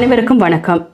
அனைவருக்கும் வணக்கம்.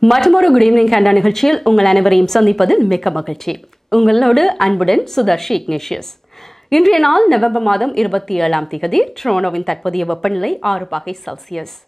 மற்றொரு குட் ஈவினிங் கண்டா நிகழ்ச்சியில் உங்கள் அனைவரையும் சந்திப்பதில் மிக்க மகிழ்ச்சி. உங்களோடு அன்புடன் சுதர்ஷி இக்னேஷியஸ். இன்றைய நாள் நவம்பர் மாதம் இருபத்தி ஏழாம் திகதி ட்ரோனோவின் தற்போதைய வெப்பநிலை ஆறு பாகை செல்சியஸ்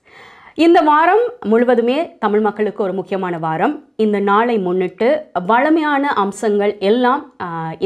இந்த வாரம் முழுவதுமே தமிழ் மக்களுக்கு ஒரு முக்கியமான வாரம். இந்த நாளை முன்னிட்டு வளமையான அம்சங்கள் எல்லாம்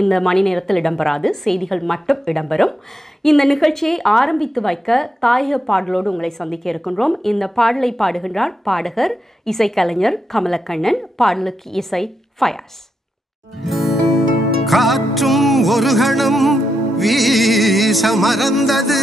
இந்த மணி நேரத்தில் இடம்பெறாது. செய்திகள் மட்டும் இடம்பெறும். இந்த நிகழ்ச்சியை ஆரம்பித்து வைக்க தாயக பாடலோடு உங்களை சந்திக்க இருக்கின்றோம். இந்த பாடலை பாடுகின்றார் பாடகர் இசைக்கலைஞர் கமலக்கண்ணன் பாடலுக்கு இசை ஃபயாஸ். காற்றும் ஒரு கணம் வீச மறந்தது.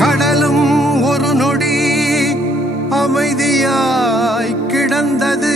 கடலும் அமைதியாய் கிடந்தது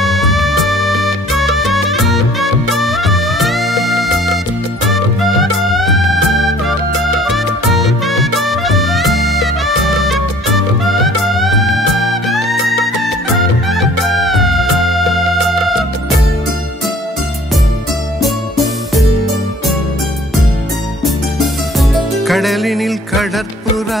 கடலினில் கடற்புறா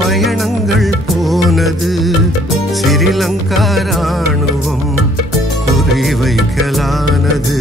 பயணங்கள் போனது. சிறிலங்கா ராணுவம் குறிவைக்கலானது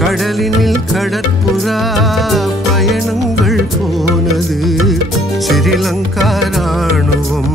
கடலினில் கடற்புறா பயணங்கள் போனது. சிறிலங்கா ராணுவம்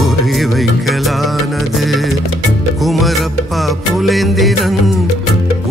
குறிவைக்கலானது குமரப்பா புலேந்திரன்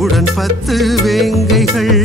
உடன் பத்து வேங்கைகள்.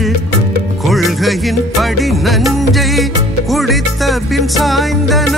கொள்கையின் படி நஞ்சை பின் சாய்ந்தன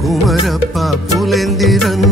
குமரப்பா புலந்திரன்.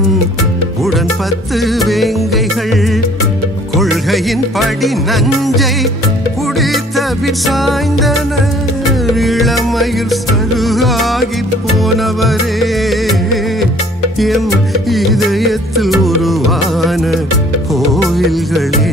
உடன் பத்து வேங்கைகள் கொள்கையின் படி நஞ்சை குடித்தபின் சாய்ந்தன இளமையில் சருகாகி போனவரே எம் இதயத்தில் உருவான கோவில்களே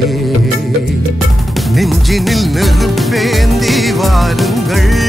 நெஞ்சினில் நெருப்பேந்தி வாருங்கள்.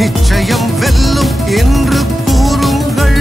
நிச்சயம் வெல்லும் என்று கூறுங்கள்.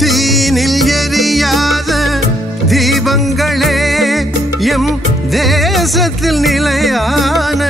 தீனில் எரியாத தீபங்களே எம் தேசத்தில் நிலையான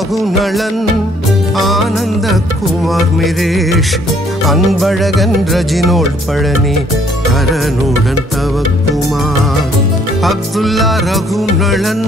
ரகுநளன் ஆனந்த குமார் மிரேஷ் அன்பழகன் ரஜினோல் பழனி கரனுடன் தவக்குமார் அப்துல்லா ரகுநளன்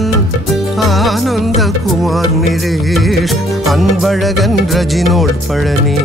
ஆனந்த குமார் மிரேஷ் அன்பழகன் ரஜினோல் பழனி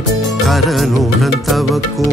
கரனுடன் தவக்குமாராகிய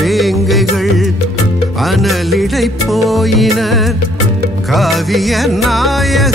வேங்கைகள் அனலிடை போயினர். காவிய நாயக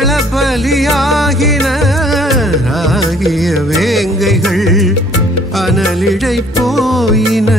நாயகர் களபலியாகினர் ஆகிய வேங்கைகள் அனலிடை போயின.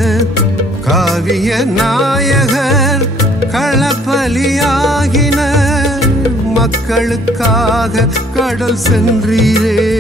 காவிய நாயகர் களப்பலியாகின மக்களுக்காக கடல் சென்றீரே.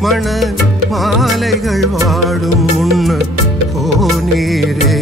மண மாலைகள் வாடும் முன்ன போனீரே.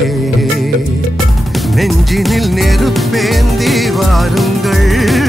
நெஞ்சினில் நெருப்பேந்தி வாருங்கள்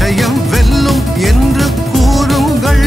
நிச்சயம் வெல்லும் என்று கூறுங்கள்.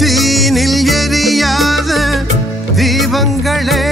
தீனில் எரியாத தீபங்களே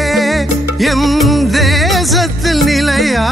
எம் தேசத்தில் நிலையா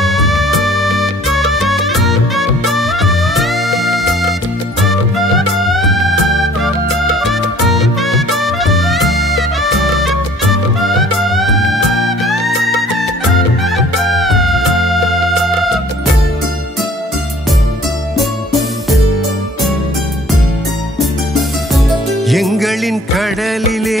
கடலின் கடலிலே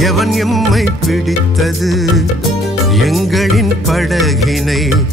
எவன் எம்மை பிடித்தது? எங்களின் படகினை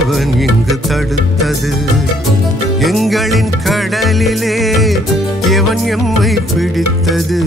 எவன் இங்கு தடுத்தது? எங்களின் கடலிலே எவன் எம்மை பிடித்தது?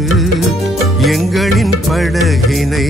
எங்களின் படகினை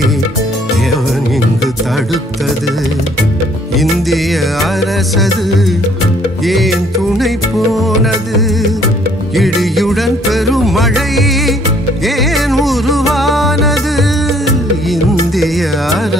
எவன் இங்கு தடுத்தது? இந்திய அரசது ஏன்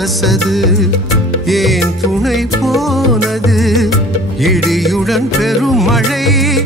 அரசது ஏன் துணை போனது? இடியுடன் பெரும் மழை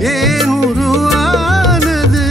ஏன் உருவானது?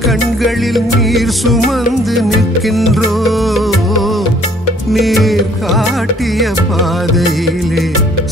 கண்களில் நீர் சுமந்து நிற்கின்றோ? நீர் காட்டிய பாதையிலே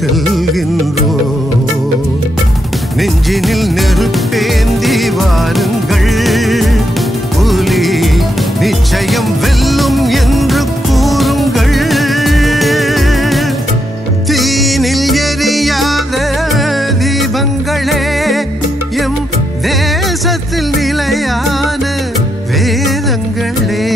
செல்கின்றோ? நெஞ்சினில் நெருப்பேந்தி வாருங்கள். புலி நிச்சயம்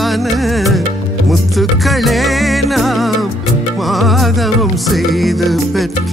விதையான முத்துக்களே நாம் மாதவம் செய்து பெற்ற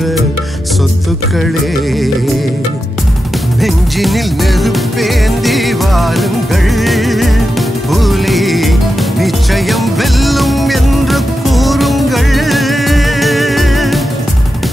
சொத்துக்களே. நெஞ்சினில் நெருப்பேந்தி வாருங்கள் புலி நிச்சயம் வெல்லும் என்று கூறுங்கள்.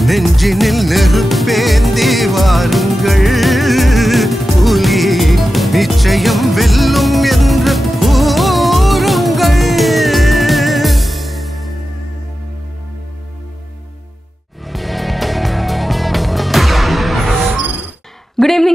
நெஞ்சினில் நெருப்பேந்தி வாருங்கள். புலி நிச்சயம் வெல்லும்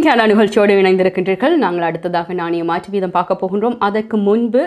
கேனா நிகழ்ச்சியோடு இணைந்திருக்கின்றீர்கள். நாங்கள் அடுத்ததாக நாணய மாற்று வீதம் பார்க்க போகின்றோம். அதற்கு முன்பு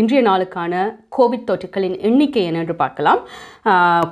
இன்றைய நாளுக்கான கோவிட் தொற்றுக்களின் எண்ணிக்கை என்னென்று பார்க்கலாம்.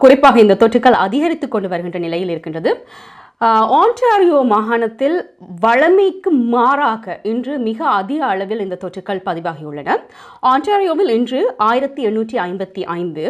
குறிப்பாக இந்த தொற்றுக்கள் அதிகரித்து கொண்டு வருகின்ற நிலையில் இருக்கின்றது. ஆண்டாரியோ ஆன்டாரியோ மாகாணத்தில் வழமைக்கு மாறாக இன்று மிக அதிக அளவில் இந்த தொற்றுக்கள் பதிவாகியுள்ளன. ஆன்டாரியோவில் இன்று ஆயிரத்தி எண்ணூற்றி ஐம்பத்தி ஐந்து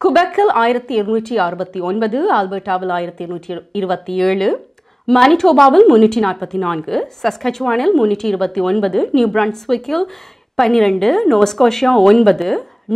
குபெக்கில் ஆயிரத்தி இருநூற்றி அறுபத்தி ஒன்பது ஆல்பர்டாவில் ஆயிரத்தி இருநூற்றி இருபத்தி ஏழு மானிட்டோபாவில் முன்னூற்றி நாற்பத்தி நான்கு சஸ்கச்சுவானில் முன்னூற்றி இருபத்தி ஒன்பது நியூ பிரான்ஸ்விக்கில் பன்னிரெண்டு நோஸ்கோஷியா ஒன்பது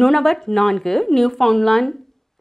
நுனவட் நான்கு நியூ ஃபவுண்ட்லாண்ட்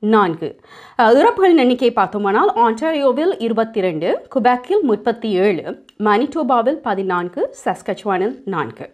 நான்கு இறப்புகளின் எண்ணிக்கை பார்த்தோமானால் ஆண்டாரியோவில் இருபத்தி ரெண்டு குபேக்கில் முப்பத்தி ஏழு மானிட்டோபாவில் பதினான்கு சஸ்கச்சுவானில் நான்கு.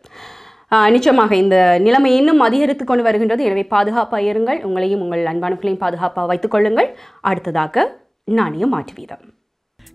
நிச்சயமாக இந்த நிலைமை இன்னும் அதிகரித்து கொண்டு வருகின்றது. எனவே பாதுகாப்பாக இருங்கள். உங்களையும் உங்கள் அன்பானவர்களையும் பாதுகாப்பாக வைத்துக் கொள்ளுங்கள். அடுத்ததாக நாணய மாற்று வீதம்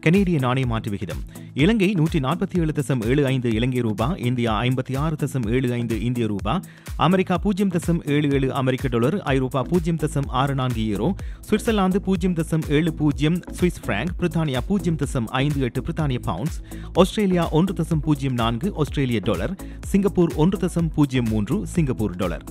கனேடிய நாணய மாற்று விகிதம். இலங்கை நூற்றி நாற்பத்தி ஏழு தசம் ஏழு ஐந்து இலங்கை ரூபா இந்தியா ஐம்பத்தி ஆறு தசம் ஏழு ஐந்து இந்திய ரூபா அமெரிக்கா பூஜ்ஜியம் தசம் ஏழு ஏழு அமெரிக்க டாலர் ஐரோப்பா பூஜ்ஜியம் தசம் ஆறு நான்கு ஈரோ சுவிட்சர்லாந்து பூஜ்ஜியம் தசம் ஏழு பூஜ்ஜியம் சுவிஸ் பிராங்க் பிரித்தானியா பூஜ்ஜியம் தசம் ஐந்து எட்டு பிரித்தானிய பவுண்ட்ஸ் ஆஸ்திரேலியா ஒன்று தசம் பூஜ்ஜியம் நான்கு ஆஸ்திரேலிய டாலர் சிங்கப்பூர் ஒன்று தசம் பூஜ்ஜியம் மூன்று சிங்கப்பூர் டாலர்.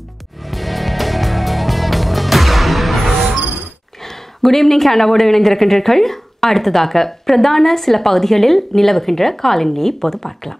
குட் ஈவினிங் கேண்டாவோடு இணைந்திருக்கின்றீர்கள். அடுத்ததாக பிரதான சில பகுதிகளில் நிலவுகின்ற காலநிலையை இப்போது பார்க்கலாம்.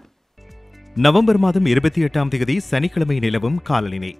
நவம்பர் மாதம் இருபத்தி எட்டாம் தேதி சனிக்கிழமை நிலவும் காலநிலை.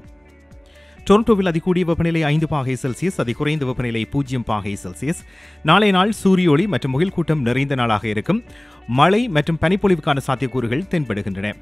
டொரண்டோவில் அதிகூடிய வெப்பநிலை ஐந்து பாகை செல்சியஸ் அதிகுறைந்த வெப்பநிலை பூஜ்ஜியம் பாகை செல்சியஸ். நாளை நாள் சூரிய ஒளி மற்றும் முகில் கூட்டம் நிறைந்த நாளாக இருக்கும். மழை மற்றும் பனிப்பொழிவுக்கான சாத்தியக்கூறுகள் தென்படுகின்றன.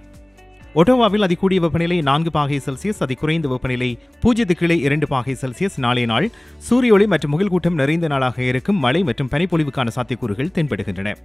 ஒட்டோவாவில் அதிகூடிய வெப்பநிலை நான்கு பாகை செல்சியஸ் அதி குறைந்த வெப்பநிலை பூஜ்ஜியத்து கீழே இரண்டு பாகை செல்சியஸ். நாளைய நாள் சூரிய ஒளி மற்றும் முகில் கூட்டம் நிறைந்த நாளாக இருக்கும். மழை மற்றும் பனிப்பொழிவுக்கான சாத்தியக்கூறுகள் தென்படுகின்றன.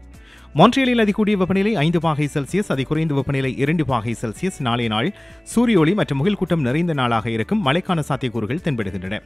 மான்ட்ரியலில் அதிகூடிய வெப்பநிலை ஐந்து பாகை செல்சியஸ் அதி குறைந்த வெப்பநிலை இரண்டு பாகை செல்சியஸ். நாளைய நாள் சூரிய ஒளி மற்றும் முகில் கூட்டம் நிறைந்த நாளாக இருக்கும். மழைக்கான சாத்தியக்கூறுகள் தென்படுகின்றன.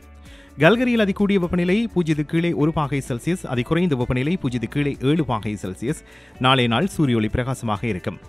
கல்கரியில் அதிகூடிய வெப்பநிலை பூஜ்ஜியத்து கீழே ஒரு பாகை செல்சியஸ் அதி குறைந்த வெப்பநிலை பூஜ்ஜியத்து கீழே ஏழு பாகை செல்சியஸ். நாளைய நாள் சூரிய ஒளி பிரகாசமாக இருக்கும்.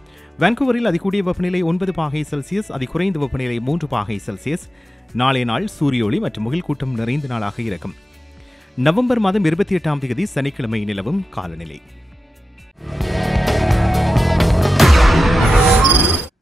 வான்கூவரில் அதிகூடிய வெப்பநிலை ஒன்பது பாகை செல்சியஸ் அதிகுறைந்த வெப்பநிலை மூன்று பாகை செல்சியஸ் நாளைய நாள் சூரிய ஒளி மற்றும் முகில் கூட்டம் நிறைந்த நாளாக இருக்கும். நவம்பர் மாதம் இருபத்தி எட்டாம் தேதி சனிக்கிழமை நிலவும் காலநிலை.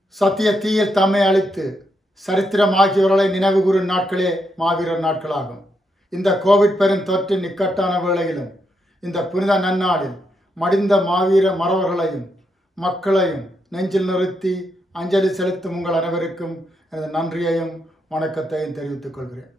சத்திய தீயில் தம்மை அழித்து சரித்திரமாகியவர்களை நினைவுகூறும் நாட்களே மாவீரர் நாட்களாகும். இந்த கோவிட் பெருந்தொற்றின் இக்கட்டான வேளையிலும் இந்த புனித நன்னாளில் மடிந்த மாவீர மறவர்களையும் மக்களையும் நெஞ்சில் நிறுத்தி அஞ்சலி செலுத்தும் உங்கள் அனைவருக்கும் எனது நன்றியையும் வணக்கத்தையும் தெரிவித்துக் கொள்கிறேன்.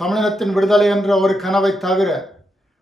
தமிழினத்தின் விடுதலை என்ற ஒரு கனவை தவிர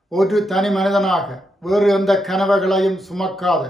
ஒரு தனி மனிதனாக வேறு எந்த கனவுகளையும் சுமக்காத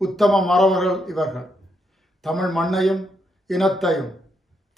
உத்தம மறவர்கள் இவர்கள். தமிழ் மண்ணையும் இனத்தையும்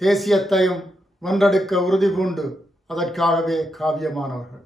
தேசியத்தையும் வென்றெடுக்க உறுதி பூண்டு அதற்காகவே காவியமானவர்கள்.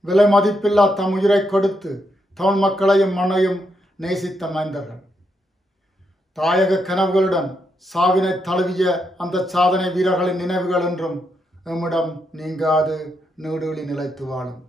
விலை மதிப்பில்லா தம் உயிரை கொடுத்து தமிழ் மக்களையும் மண்ணையும் நேசித்த மைந்தர்கள். தாயக கனவுகளுடன் சாவினை தழுவிய அந்த சாதனை வீரர்களின் நினைவுகள் என்றும் எம்மிடம் நீங்காது நீடுகளி நிலைத்து வாழும்.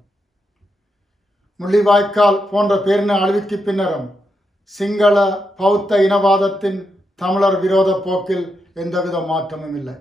முள்ளிவாய்க்கால் போன்ற பேரின அழிவுக்கு பின்னரும் சிங்கள பௌத்த இனவாதத்தின் தமிழர் விரோத போக்கில் எந்தவித மாற்றமும் இல்லை.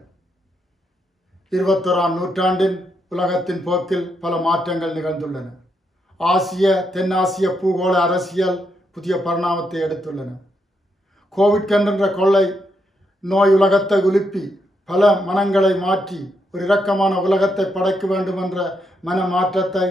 இருபத்தோராம் நூற்றாண்டின் உலகத்தின் போக்கில் பல மாற்றங்கள் நிகழ்ந்துள்ளன. ஆசிய தென்னாசிய பூகோள அரசியல் புதிய பரிணாமத்தை எடுத்துள்ளன. கோவிட் கொள்ளை நோய் உலகத்தை உலுப்பி பல மனங்களை மாற்றி ஒரு இரக்கமான உலகத்தை படைக்க வேண்டும் என்ற மன மாற்றத்தை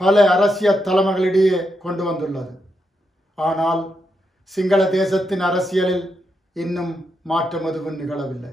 பல அரசியல் தலைமைகளிடையே கொண்டு வந்துள்ளது. ஆனால் சிங்கள தேசத்தின் அரசியலில் இன்னும் மாற்றம் எதுவும் நிகழவில்லை.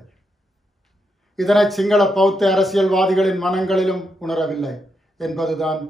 இதனை சிங்கள பௌத்த அரசியல்வாதிகளின் மனங்களிலும் உணரவில்லை என்பதுதான்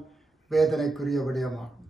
வேதனைக்குரிய விடயமாகும்.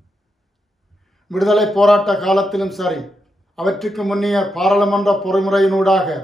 விடுதலை போராட்ட காலத்திலும் சரி அவற்றுக்கு முன்னே பாராளுமன்ற பொறிமுறையினூடாக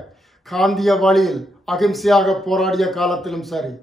காந்திய வழியில் அகிம்சையாக போராடிய காலத்திலும் சரி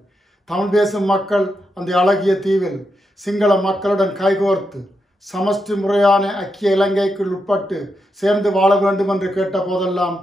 தமிழ் பேசும் மக்கள் அந்த அழகிய தீவில் சிங்கள மக்களுடன் கைகோர்த்து சமஷ்டி முறையான ஐக்கிய இலங்கைக்குள் உட்பட்டு சேர்ந்து வாழ வேண்டும் என்று கேட்ட போதெல்லாம்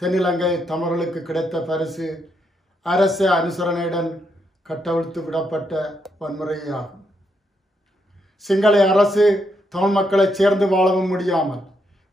தென்னிலங்கை தமிழர்களுக்கு கிடைத்த பரிசு அரச அனுசரணையுடன் கட்டவிழ்த்து விடப்பட்ட வன்முறையாகும் சிங்கள அரசு தமிழ் மக்களை சேர்ந்து வாழவும் முடியாமல்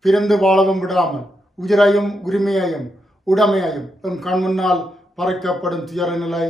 பிறந்து வாழவும் விடாமல் உயிரையும் உரிமையையும் உடைமையையும் என் கண்முன்னால் பறைக்கப்படும் துயர நிலை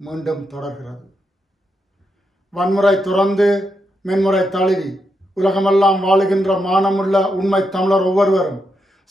மீண்டும் தொடர்கிறது. வன்முறை துறந்து மென்முறை தழுவி உலகமெல்லாம் வாழுகின்ற மானமுள்ள உண்மை தமிழர் ஒவ்வொருவரும்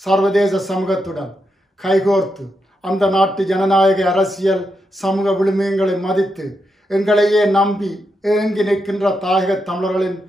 சர்வதேச சமூகத்துடன் கைகோர்த்து அந்த நாட்டு ஜனநாயக அரசியல் சமூக விழுமியங்களை மதித்து எங்களையே நம்பி ஏங்கி நிற்கின்ற தாயக தமிழர்களின்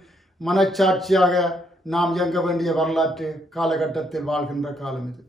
மனச்சாட்சியாக நாம் இயங்க வேண்டிய வரலாற்று காலகட்டத்தில் வாழ்கின்ற காலம் இது.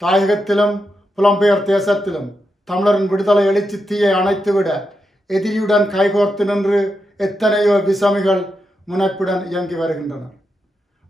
தாயகத்திலும் புலம்பெயர் தேசத்திலும் தமிழரின் விடுதலை எழுச்சி தீயை அணைத்துவிட எதிரியுடன் கைகோர்த்து நின்று எத்தனையோ விசமிகள் முனைப்புடன் இயங்கி வருகின்றனர்.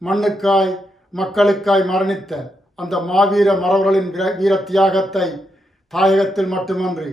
மண்ணுக்காய் மக்களுக்காய் மரணித்த அந்த மாவீர மரவர்களின் வீர- தியாகத்தை தாயகத்தில் மட்டுமன்றி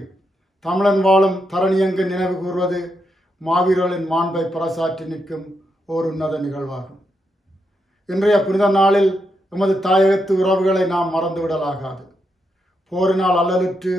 தமிழன் வாழும் தரணியங்கு நினைவு கூறுவது மாவீரர்களின் மாண்பை பறைசாற்றி நிற்கும் ஓர் உன்னத நிகழ்வாகும். இன்றைய புனித நாளில் எமது தாயகத்து உறவுகளை நாம் மறந்துவிடலாகாது போரினால் அல்லலுற்று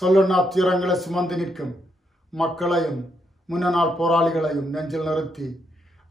சொல்லொன்னா துயரங்களை சுமந்து நிற்கும் மக்களையும் முன்னநாள் போராளிகளையும் நெஞ்சில் நிறுத்தி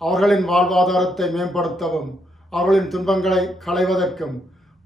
அவர்களின் வாழ்வாதாரத்தை மேம்படுத்தவும் அவர்களின் துன்பங்களை களைவதற்கும்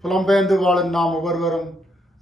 புலம்பெயர்ந்து வாழும் நாம் ஒவ்வொருவரும்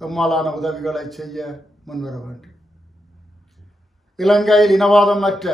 எம்மாலான உதவிகளை செய்ய முன்வர வேண்டும். இலங்கையில் இனவாதம் அற்ற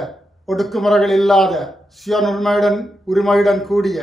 ஒடுக்குமுறைகள் இல்லாத சுயநுரிமையுடன் உரிமையுடன் கூடிய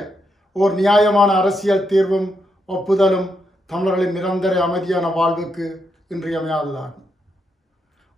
ஓர் நியாயமான அரசியல் தீர்வும் ஒப்புதலும் தமிழர்களின் நிரந்தர அமைதியான வாழ்வுக்கு இன்றியமையாததாகும்.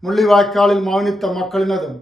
முள்ளிவாய்க்காலில் மௌனித்த மக்களினதும்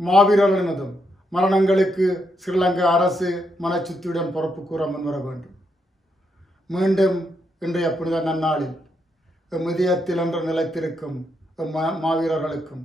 மாவீரர்களினதும் மரணங்களுக்கு ஸ்ரீலங்கா அரசு மனச்சுத்தியுடன் பொறுப்பு கூற முன்வர வேண்டும். மீண்டும் இன்றைய புனித நன்னாளில் எம் இதயத்தில் என்று நிலைத்திருக்கும் எம் மாவீரர்களுக்கும்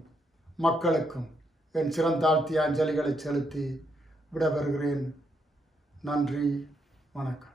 மக்களுக்கும் என் சிறந்தாழ்த்திய அஞ்சலிகளை செலுத்தி விடைபெறுகிறேன். நன்றி. வணக்கம்.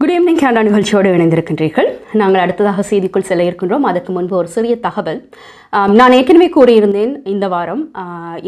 குட் ஈவினிங் கேண்டா நிகழ்ச்சியோடு இணைந்திருக்கின்றீர்கள். நாங்கள் அடுத்ததாக செய்திக்குள் செல்ல இருக்கின்றோம். அதற்கு முன்பு ஒரு சிறிய தகவல். நான் ஏற்கனவே கூறியிருந்தேன் இந்த வாரம்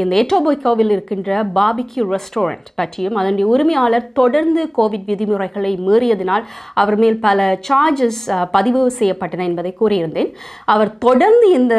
இந்த ஏட்டோபோய்கோவில் இருக்கின்ற பாபிக்யூ ரெஸ்டாரண்ட் பற்றியும் அதனுடைய உரிமையாளர் தொடர்ந்து கோவிட் விதிமுறைகளை மீறியதினால் அவர் மேல் பல சார்ஜஸ் பதிவு செய்யப்பட்டன என்பதை கூறியிருந்தேன். அவர் தொடர்ந்து இந்த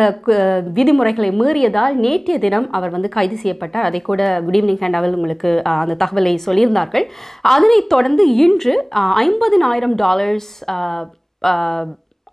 விதிமுறைகளை மீறியதால் நேற்றைய தினம் அவர் வந்து கைது செய்யப்பட்டார். அதை கூட குட் ஈவினிங் கேண்டாவில் உங்களுக்கு அந்த தகவலை சொல்லியிருந்தார்கள். அதனைத் தொடர்ந்து இன்று ஐம்பது ஐம்பதினாயிரம் டாலர்ஸ்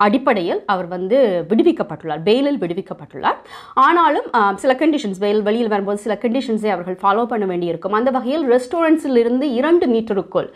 அடிப்படையில் அவர் வந்து விடுவிக்கப்பட்டுள்ளார். பெயிலில் விடுவிக்கப்பட்டுள்ளார். ஆனாலும் சில கண்டிஷன்ஸ் பெயில் வெளியில் வரும்போது சில கண்டிஷன்ஸை அவர்கள் ஃபாலோ பண்ண வேண்டியிருக்கும். அந்த வகையில் ரெஸ்டாரண்ட்ஸில் இருந்து இரண்டு மீட்டருக்குள்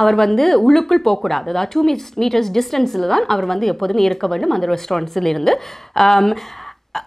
அவர் வந்து உள்ளுக்குள் போகக்கூடாது. அதாவது டூ மீட்டர்ஸ் மீட்டர்ஸ் டிஸ்டன்ஸில் தான் அவர் வந்து எப்போதுமே இருக்க வேண்டும் அந்த ரெஸ்டாரண்ட்ஸில் இருந்து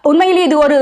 உண்மையிலே இது ஒரு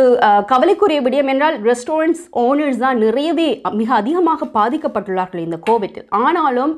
கவலைக்குரிய விடயம் என்றால் ரெஸ்டாரண்ட்ஸ் ஓனர்ஸ் தான் நிறையவே மிக அதிகமாக பாதிக்கப்பட்டுள்ளார்கள் இந்த கோவிட்டில் ஆனாலும்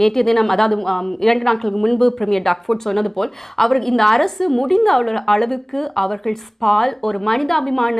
நேற்று நேற்றைய தினம் அதாவது இரண்டு நாட்களுக்கு முன்பு பிரீமியர் டாக்ஃபோர்ட் சொன்னது போல் அவர் இந்த அரசு முடிந்த அளவுக்கு அவர்கள் பால் ஒரு மனிதாபிமான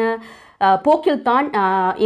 போக்கில்தான்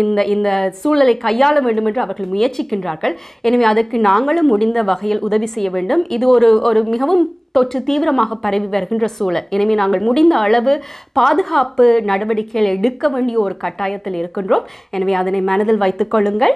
இந்த இந்த சூழலை கையாள வேண்டும் என்று அவர்கள் முயற்சிக்கின்றார்கள். எனவே அதற்கு நாங்களும் முடிந்த வகையில் உதவி செய்ய வேண்டும். இது ஒரு ஒரு மிகவும் தொற்று தீவிரமாக பரவி வருகின்ற சூழல். எனவே நாங்கள் முடிந்த அளவு பாதுகாப்பு நடவடிக்கைகள் எடுக்க வேண்டிய ஒரு கட்டாயத்தில் இருக்கின்றோம். எனவே அதனை மனதில் வைத்துக் கொள்ளுங்கள்.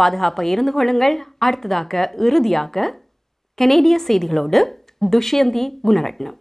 பாதுகாப்பாக இருந்து கொள்ளுங்கள். அடுத்ததாக இறுதியாக கெனேடிய செய்திகளோடு துஷ்யந்தி குணரட்னம்.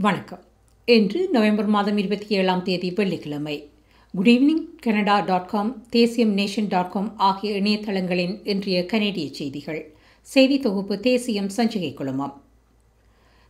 வணக்கம். இன்று நவம்பர் மாதம் இருபத்தி ஏழாம் தேதி வெள்ளிக்கிழமை. Good evening Canada dot com தேசியம் நேஷன் டாட் காம் ஆகிய இணையதளங்களின் இன்றைய கனேடிய செய்திகள். செய்தி தொகுப்பு தேசியம் சஞ்சிகை குழுமம்.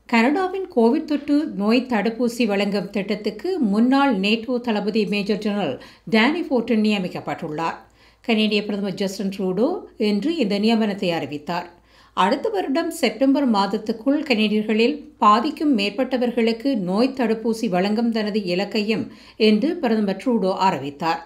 கனடாவின் கோவிட் தொற்று நோய் தடுப்பூசி வழங்கும் திட்டத்துக்கு முன்னாள் நேட்டோ தளபதி மேஜர் ஜெனரல் டேனி ஃபோர்டன் நியமிக்கப்பட்டுள்ளார். கனேடிய பிரதமர் ஜஸ்டின் ட்ரூடோ இன்று இந்த நியமனத்தை அறிவித்தார். அடுத்த வருடம் செப்டம்பர் மாதத்துக்குள் கனேடியர்களில் பாதிக்கும் மேற்பட்டவர்களுக்கு நோய் தடுப்பூசி வழங்கும் தனது இலக்கையும் என்று பிரதமர் ட்ரூடோ அறிவித்தார்.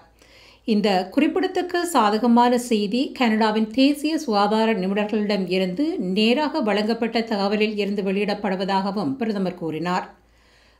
இந்த குறிப்பிடத்தக்க சாதகமான செய்தி கனடாவின் தேசிய சுகாதார நிபுணர்களிடம் இருந்து நேராக வழங்கப்பட்ட தகவலில் இருந்து வெளியிடப்படுவதாகவும் பிரதமர் கூறினார்.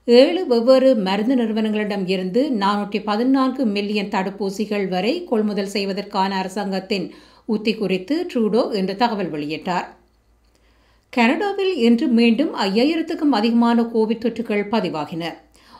ஏழு வெவ்வேறு மருந்து நிறுவனங்களிடம் இருந்து நானூற்றி பதினான்கு மில்லியன் தடுப்பூசிகள் வரை கொள்முதல் செய்வதற்கான அரசாங்கத்தின் உத்தி குறித்து ட்ரூடோ இன்று தகவல் வெளியிட்டார். கனடாவில் இன்று மீண்டும் ஐயாயிரத்துக்கும் அதிகமான கோவிட் தொற்றுகள் பதிவாகின.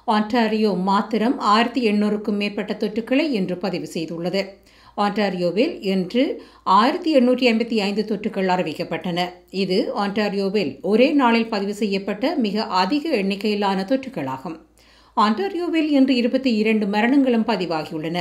ஆன்டாரியோ மாத்திரம் ஆயிரத்தி எண்ணூறுக்கும் மேற்பட்ட தொற்றுக்களை இன்று பதிவு செய்துள்ளது. ஆன்டாரியோவில் இன்று ஆயிரத்தி எண்ணூற்றி ஐம்பத்தி ஐந்து தொற்றுகள் அறிவிக்கப்பட்டன. இது ஆன்டாரியோவில் ஒரே நாளில் பதிவு செய்யப்பட்ட மிக அதிக எண்ணிக்கையிலான தொற்றுகளாகும். ஆண்டாரியோவில் இன்று இருபத்தி இரண்டு மரணங்களும் பதிவாகியுள்ளன.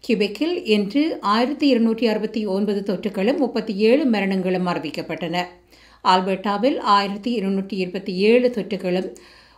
கியூபெக்கில் இன்று ஆயிரத்தி இருநூற்றி அறுபத்தி ஒன்பது தொற்றுகளும் முப்பத்தி ஏழு மரணங்களும் அறிவிக்கப்பட்டன. ஆல்பர்டாவில் ஆயிரத்தி இருநூற்றி இருபத்தி ஏழு தொற்றுகளும்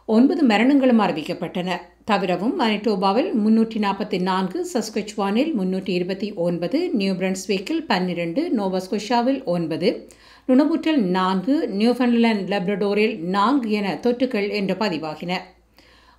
ஒன்பது மரணங்களும் அறிவிக்கப்பட்டன. தவிரவும் மனிடோபாவில் முன்னூற்றி நாற்பத்தி நான்கு சஸ்கச்வானில் முன்னூற்றி இருபத்தி ஒன்பது நியூ பிரன்ஸ்விக்கில் பன்னிரண்டு நோவாஸ்கொஷாவில் ஒன்பது நுணவூற்றல் நான்கு நியூஃபன்லாந்து லெப்ரடோரில் நான்கு என தொற்றுகள் என்று பதிவாகின.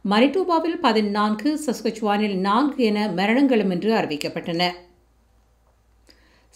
மனிடோபாவில் பதினான்கு சஸ்கச்வானில் நான்கு என மரணங்களும் என்று அறிவிக்கப்பட்டன.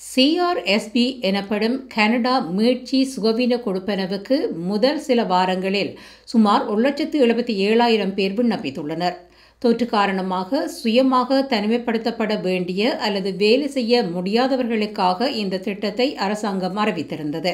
சிஆர்எஸ்பி எனப்படும் கனடா மீட்சி சுகவீன கொடுப்பனவுக்கு முதல் சில வாரங்களில் சுமார் ஒரு லட்சத்து எழுபத்தி ஏழாயிரம் பேர் விண்ணப்பித்துள்ளனர். தொற்று காரணமாக சுயமாக தனிமைப்படுத்தப்பட வேண்டிய அல்லது வேலை செய்ய முடியாதவர்களுக்காக இந்த திட்டத்தை அரசாங்கம் அறிவித்திருந்தது.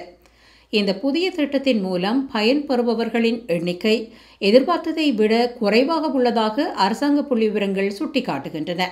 இந்த புதிய திட்டத்தின் மூலம் பயன்பெறுபவர்களின் எண்ணிக்கை எதிர்பார்த்ததை விட குறைவாக உள்ளதாக அரசாங்க புள்ளி விவரங்கள் சுட்டிக்காட்டுகின்றன.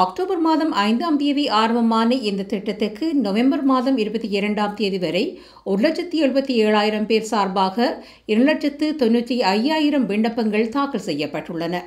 அக்டோபர் மாதம் ஐந்தாம் தேதி ஆரம்பமான இந்த திட்டத்துக்கு நவம்பர் மாதம் இருபத்தி இரண்டாம் தேதி வரை ஒரு லட்சத்தி எழுபத்தி ஏழாயிரம் பேர் சார்பாக இரண்டு லட்சத்து தொண்ணூற்றி ஐயாயிரம் விண்ணப்பங்கள் தாக்கல் செய்யப்பட்டுள்ளன.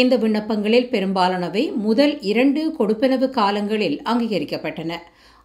இந்த விண்ணப்பங்களில் பெரும்பாலானவை முதல் இரண்டு கொடுப்பனவு காலங்களில் அங்கீகரிக்கப்பட்டன.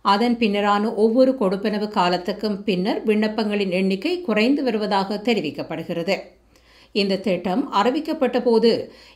அதன் பின்னரான ஒவ்வொரு கொடுப்பனவு காலத்துக்கும் பின்னர் விண்ணப்பங்களின் எண்ணிக்கை குறைந்து வருவதாக தெரிவிக்கப்படுகிறது. இந்த திட்டம் அறிவிக்கப்பட்ட போது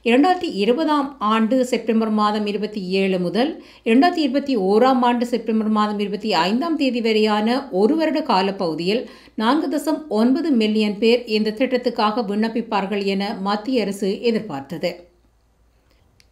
இரண்டாயிரத்தி இருபதாம் ஆண்டு செப்டம்பர் மாதம் இருபத்தி ஏழு முதல் இரண்டாயிரத்தி இருபத்தி ஓராம் ஆண்டு செப்டம்பர் மாதம் இருபத்தி ஐந்தாம் தேதி வரையான ஒரு வருட காலப்பகுதியில் நான்கு தசம் ஒன்பது மில்லியன் பேர் இந்த திட்டத்துக்காக விண்ணப்பிப்பார்கள் என மத்திய அரசு எதிர்பார்த்தது.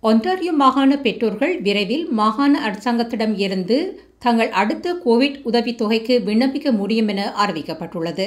ஒன்டாரியோ மாகாண பெற்றோர்கள் விரைவில் மாகாண அரசாங்கத்திடம் இருந்து தங்கள் அடுத்த கோவிட் உதவித்தொகைக்கு விண்ணப்பிக்க முடியும் என அறிவிக்கப்பட்டுள்ளது.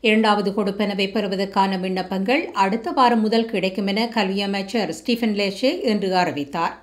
இரண்டாவது கொடுப்பனவை பெறுவதற்கான விண்ணப்பங்கள் அடுத்த வாரம் முதல் கிடைக்கும் என கல்வி அமைச்சர் ஸ்டீஃபன் லேஷே இன்று அறிவித்தார்.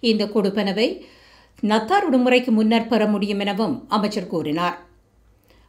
இந்த கொடுப்பனவை நத்தார் விடுமுறைக்கு முன்னர் பெற முடியும் எனவும் அமைச்சர் கூறினார்.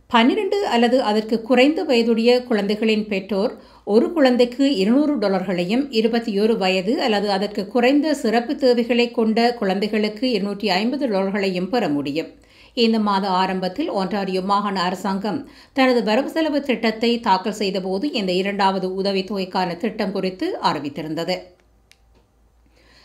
பன்னிரண்டு அல்லது அதற்கு குறைந்த வயதுடைய குழந்தைகளின் பெற்றோர் ஒரு குழந்தைக்கு இருநூறு டாலர்களையும் இருபத்தி ஒரு வயது அல்லது அதற்கு குறைந்த சிறப்பு தேவைகளை கொண்ட குழந்தைகளுக்கு இருநூற்றி ஐம்பது டாலர்களையும் பெற முடியும். இந்த மாத ஆரம்பத்தில் ஒன்டாரியோ மாகாண அரசாங்கம் தனது வரவு செலவு திட்டத்தை தாக்கல் செய்தபோது இந்த இரண்டாவது உதவித்தொகைக்கான திட்டம் குறித்து அறிவித்திருந்தது.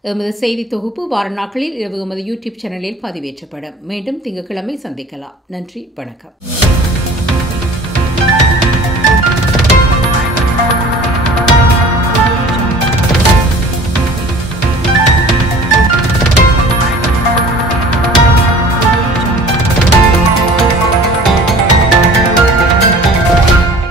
எமது செய்தி தொகுப்பு வார நாட்களில் இரவு எமது யூடியூப் சேனலில் பதிவேற்றப்படும். மீண்டும் திங்கட்கிழமை சந்திக்கலாம். நன்றி வணக்கம்.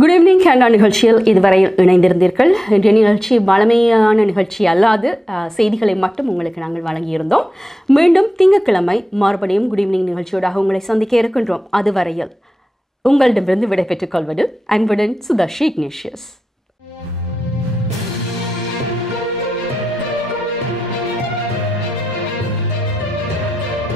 குட் ஈவினிங் கேண்டா நிகழ்ச்சியில் இதுவரையில் இணைந்திருந்தீர்கள். இன்றைய நிகழ்ச்சி வளமையான நிகழ்ச்சி அல்லாது செய்திகளை மட்டும் உங்களுக்கு நாங்கள் வழங்கியிருந்தோம். மீண்டும் திங்கட்கிழமை மறுபடியும் குட் ஈவினிங் நிகழ்ச்சியோடாக உங்களை சந்திக்க இருக்கின்றோம். அதுவரையில் உங்களிடமிருந்து விடைபெற்றுக் கொள்வது அன்புடன் சுதர்ஷி இக்னேஷியஸ்.